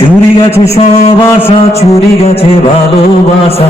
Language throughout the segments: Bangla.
চুরি গেছে সব আশা চুরি গেছে ভালোবাসা।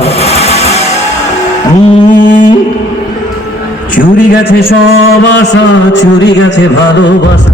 চুরি গেছে সব আশা চুরি গেছে ভালোবাসা।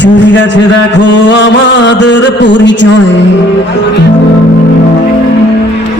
চুরি গেছে দেখো আমাদের পরিচয়।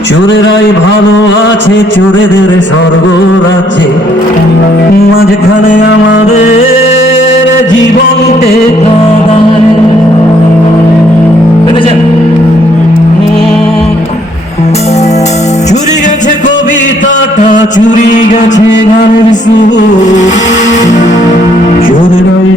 চোরেরাই ভালো আছে, চোরেদের স্বর্গ রাজ্যে।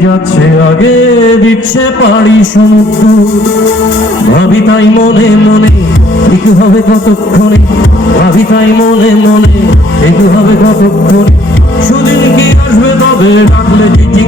যাচ্ছে আগে, দিচ্ছে পাড়ি সমুদ্র। ভাবি তাই মনে মনে ঠিক হবে কতক্ষণে? ভাবি তাই মনে মনে হবে কতক্ষণে? সুদিন কি আসবে তবে ডাকলে কি কি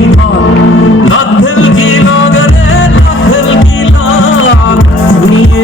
লাগে কি লাগ শুনিয়ে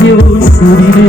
কেউ শরীরে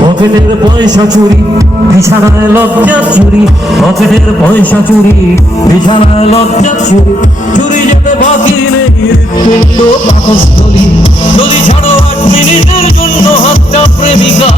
পকেটের পয়সা চুরি, বিছানায় লজ্জা চুরি, পকেটের পয়সা চুরি, বিছানায় লজ্জা চুরি চুরি যেতে বাকি নেই। হৃৎপিণ্ড যদি ছাড়ো এক মিনিটের জন্য হাতটা প্রেমিকা।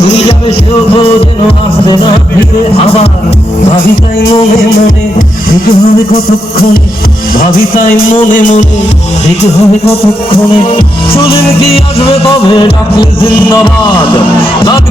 চুরি যাবে সেও যেন আসবে না ফিরে আবার। ভাবি মনে মনে দিতে হবে কতক্ষণে? ভাবি তাই মনে মনে দিতে হবে কতক্ষণে? সুদিন কি আসবে তবে ডাকলে জিন্দাবাদ?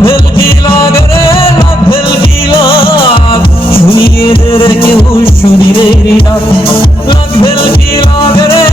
ভেল কি লাগ রে? ভেল কি লাগ? শুনিয়ে দে রে কেউ শুনিরে ডাক। লাগ ভেল কি লাগ রে?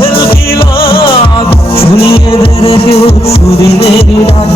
ভেল কি লাগ? শুনিয়ে দে রে কেউ শুনিরে ডাক।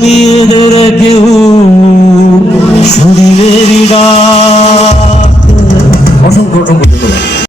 কি লাগ শুনিয়ে দে রে কেউ